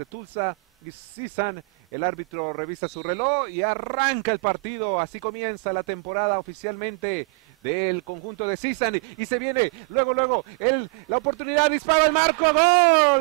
de Tulsa y Sisan. El árbitro revisa su reloj y arranca el partido. Así comienza la temporada oficialmente del conjunto de Sisan. Y se viene luego, luego, el, la oportunidad. Dispara el marco. ¡Gol!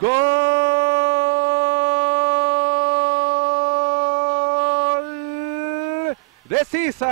¡Gol! De Sisan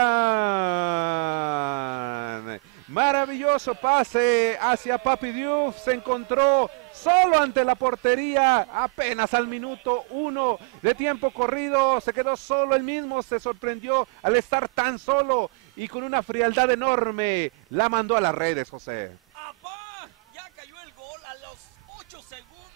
maravilloso pase hacia Papi Diouf. Se encontró solo ante la portería, apenas al minuto uno de tiempo corrido. Se quedó solo él mismo, se sorprendió al estar tan solo y con una frialdad enorme. La mandó a las redes, José. ¡Apá! Ya cayó el gol a los 8 segundos